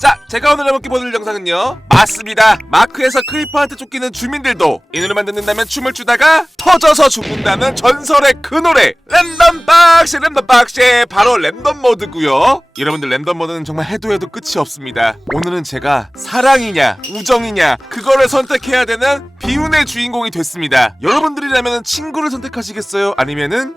자, 제가 오늘 해볼게 보여드릴 영상은요. 맞습니다. 마크에서 크리퍼한테 쫓기는 주민들도 이 노래만 듣는다면 춤을 추다가 터져서 죽는다는 전설의 그 노래 랜덤 박스 랜덤 박스 바로 랜덤 모드고요. 여러분들 랜덤 모드는 정말 해도 해도 끝이 없습니다. 오늘은 제가 사랑이냐 우정이냐 그거를 선택해야 되는 비운의 주인공이 됐습니다. 여러분들이라면 친구를 선택하시겠어요? 아니면은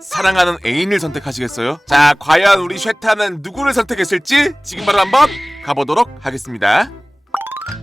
사랑하는 애인을 선택하시겠어요? 자, 과연 우리 쉐타는 누구를 선택했을지 지금 바로 한번 가보도록 하겠습니다.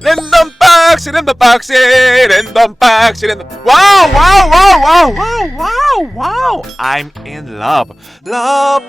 랜덤 박스 랜덤 박스 랜덤 박스 랜덤 와우 와우 와우 와우 와우 와우 와우. I'm in love. Love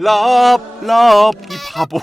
love love. 이 바보.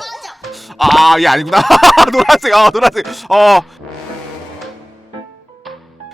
아얘 아니구나. 노란색 어 노란색. 어.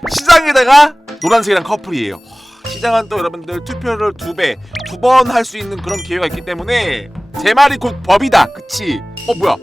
시장에다가 노란색이랑 커플이에요. 시장은 또 여러분들 투표를 두 배 두 번 할 수 있는 그런 기회가 있기 때문에 제 말이 곧 법이다. 그치? 어 뭐야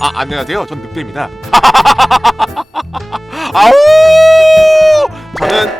아 안녕하세요? 전 늑대입니다. 아우! 저는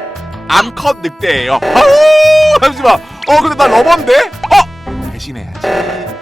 암컷 늑대예요. 아우! 잠시만. 어 근데 나 러버인데? 어! 배신해야지.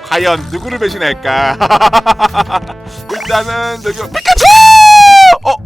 과연 누구를 배신할까? 일단은 저기 피카츄! 어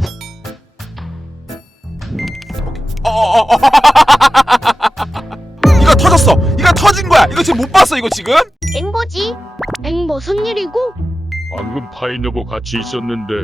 어어어. 이거 터졌어. 이거 터진 거야. 이거 지금 못 봤어 이거 지금? 앵보지? 앵 무슨 일이고? 방금 파이너보 같이 있었는데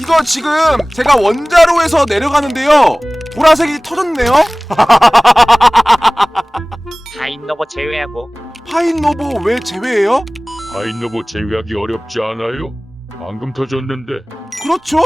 이거 지금 제가 원자로에서 내려가는데요 보라색이 터졌네요 다인너버 제외하고 파인노보 왜 제외해요? 파이너보 제외하기 어렵지 않아요? 방금 터졌는데 그렇죠?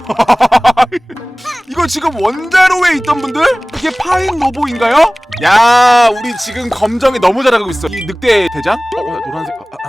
이거 지금 원자로에 있던 분들? 이게 파인노보인가요? 야 우리 지금 검정이 너무 잘하고 있어 이 늑대 대장? 어, 어 노란색 아, 아, 음.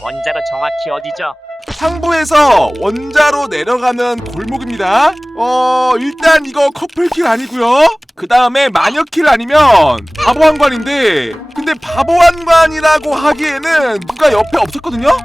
원자로 정확히 어디죠? 상부에서 원자로 내려가는 골목입니다. 어 일단 이거 커플킬 아니고요. 그 다음에 마녀킬 아니면 바보 한관인데 근데 바보 한관이라고 하기에는 누가 옆에 없었거든요.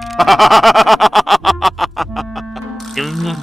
음,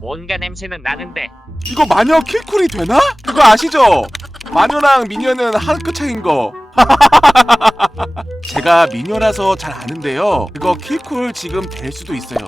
뭔가 냄새는 나는데 이거 마녀 킬쿨이 되나? 그거 아시죠? 마녀랑 미녀는 한끗 차이인 거. 제가 미녀라서 잘 아는데요. 이거 킬쿨 지금 될 수도 있어요.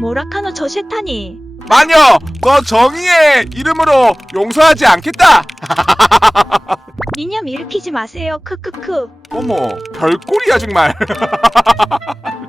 뭐라카노 저 셰타니 마녀, 너 정의의 이름으로 용서하지 않겠다. 미념 일으키지 마세요 크크크 어머, 별꼴이야 정말.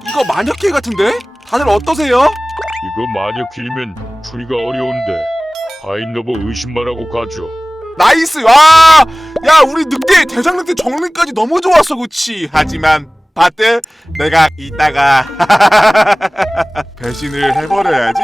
이거 마녀캐 같은데? 다들 어떠세요? 이거 마녀 길면 추리가 어려운데 파이너보 의심만 하고 가죠 나이스. 와, 야 우리 늑대 대장 늑대 정리까지 너무 좋았어, 그치? 하지만 바트, 내가 이따가 배신을 해버려야지.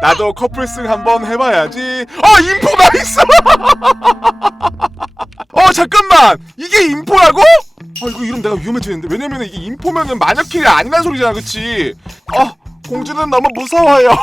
나도 커플승 한번 해봐야지. 어, 인포 나이스. 어, 잠깐만. 이게 인포라고? 어, 이거 이름 내가 위험해지는데. 왜냐면 이게 인포면은 마녀킬이 아니란 소리잖아, 그치? 어, 공주는 너무 무서워요.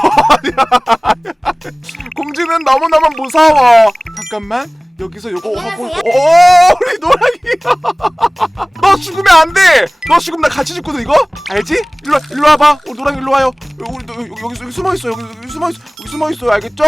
공주는 너무너무 무서워. 잠깐만. 여기서 요거 하고 있고. 오, 우리 노랑이. 너 죽으면 안 돼. 너 죽으면 나 같이 죽거든 이거. 알지? 일로 와, 일로 와 봐. 우리 노랑이 일로 와요. 우리 너, 여기, 여기, 여기 숨어 있어. 여기, 여기 숨어 있어. 여기 숨어 있어. 알겠죠?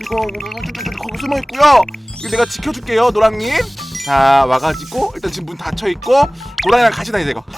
이거 거기 숨어 있고요. 이거 내가 지켜줄게요, 노랑님. 자 와가지고 일단 지금 문 닫혀 있고 노랑이랑 같이 다니자 이거.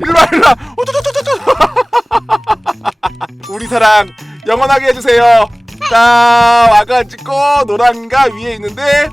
일로 와, 일로 와. 오토토토토토. 우리 사랑 영원하게 해주세요. 자 와가지고 노랑이가 위에 있는데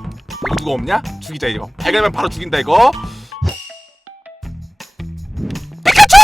누가 없냐? 죽이자 이거. 발견하면 바로 죽인다 이거. 피카츄!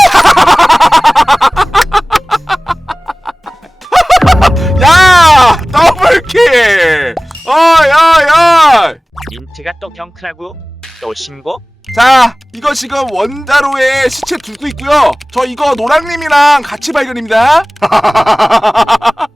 야 더블킬! 어야야! 민트가 또 경크라고 또 신고? 자 이거 지금 원자로에 시체 두고 있고요. 저 이거 노랑님이랑 같이 발견입니다.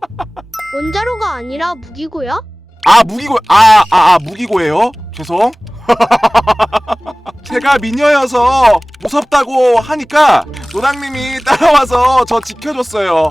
원자로가 아니라 무기고요? 아 무기고 아아 아, 아, 무기고예요. 죄송. 제가 미녀여서 무섭다고 하니까 노랑님이 따라와서 저 지켜줬어요.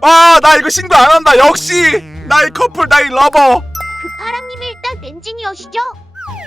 아 나 이거 신고 안 한다. 역시 나의 커플 나의 러버. 그 파랑님이 일단 엔지니어시죠?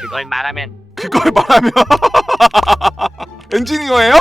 그걸 말하면 그걸 말하면 엔지니어예요?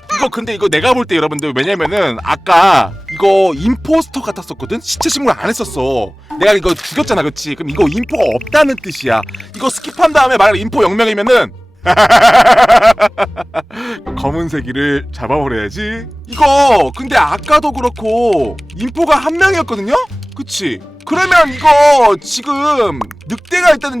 이거 근데 이거 내가 볼 때 여러분들 왜냐면은 아까 이거 임포스터 같았었거든 시체 신고를 안 했었어 내가 이거 죽였잖아 그치 그럼 이거 인포가 없다는 뜻이야 이거 스킵한 다음에 만약 인포 0명이면은 검은색이를 잡아버려야지. 이거 근데 아까도 그렇고 인포가 한 명이었거든요. 그치? 그러면 이거 지금 늑대가 있다는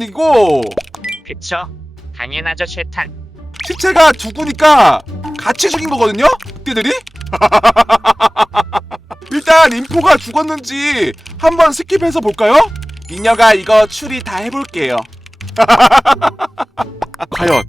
얘기고 그쵸? 당연하죠 쉐탄. 시체가 두구니까 같이 죽인 거거든요? 늑대들이? 일단 인포가 죽었는지 한번 스킵해서 볼까요? 미녀가 이거 추리 다 해볼게요. 과연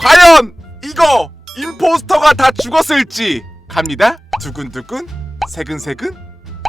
과연 이거 임포스터가 다 죽었을지 갑니다. 두근두근 세근세근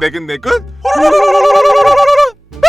네근네근 호로로로로로로로로로로로로로 뿅!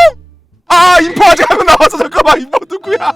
아 인포 아직 안 나왔어 잠깐만 인포 누구야?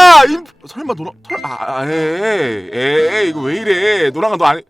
야, 임 설마 노랑 설 아, 아, 에이, 에이, 이거 왜 이래? 노랑아 너 아니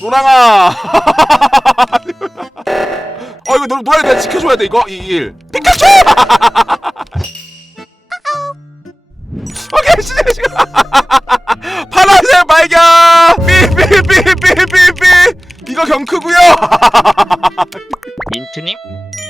노랑아. 어 이거 노 노랑이 내가 지켜줘야 돼 이거 이 일. 피카츄! 오케이 시작 시작. 파란색 발견. 삐삐삐삐삐삐. 이거 경크고요. 민트님?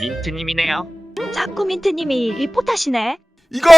민트님이네요. 자꾸 민트님이 리포트하시네. 이거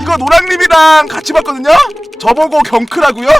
이거 노랑님이랑 같이 봤거든요. 저보고 경크라고요?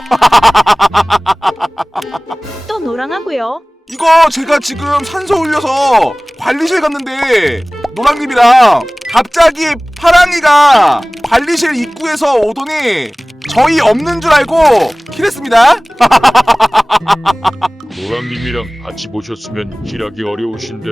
또 노랑하고요. 이거 제가 지금 산소 올려서 관리실 갔는데 노랑님이랑 갑자기 파랑이가 관리실 입구에서 오더니 저희 없는 줄 알고 킬했습니다. 노랑님이랑 같이 보셨으면 킬하기 어려우신데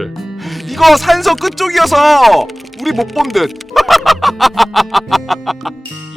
이거 산소 끝쪽이어서 우리 못 본 듯.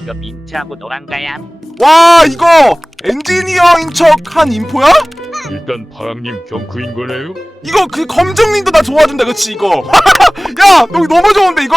이거 민트하고 노랑 가야. 와 이거 엔지니어인 척 한 인포야? 일단 파랑님 경크인 거네요? 이거 그 검정님도 나 도와준다 그치 이거 야너 너무 좋은데 이거?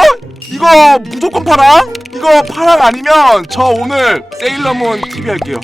이거 무조건 파랑? 이거 파랑 아니면 저 오늘 세일러문 TV 할게요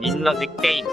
민러 늑대인.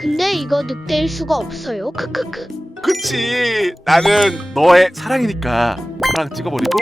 근데 이거 늑대일 수가 없어요. 크크크. 그치 나는 너의 사랑이니까 파랑 찍어버리고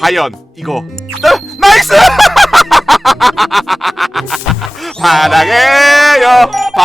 과연 이거 나, 나이스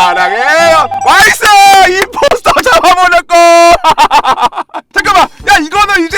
파랑해요. 나이스! 임포스터 잡아버렸고! 잠깐만! 야 이거는 이제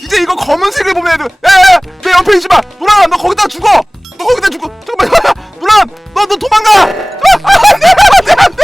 이제 이거 검은색을 보면 돼 야야야 내 옆에 있지마! 노랑아 너 거기다 죽어! 너 거기다 죽어! 잠깐만 노랑 너너 도망가! 안돼 안돼 안돼!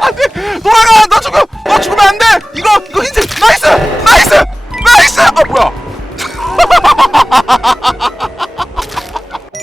안돼! 노랑아 너 죽어 너 죽으면 안돼! 이거 이거 흰색! 나이스! 나이스! 나이스! 아 뭐야?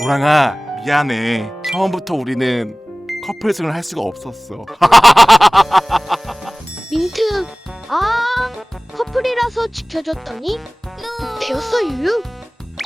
노랑아 미안해. 처음부터 우리는 커플승을 할 수가 없었어 민트. 아, 커플이라서 지켜줬더니 늑대였어 유유.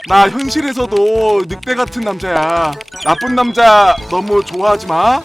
나 현실에서도 늑대 같은 남자야 나쁜 남자 너무 좋아하지 마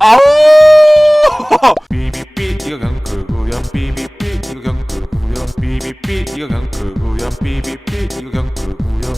아우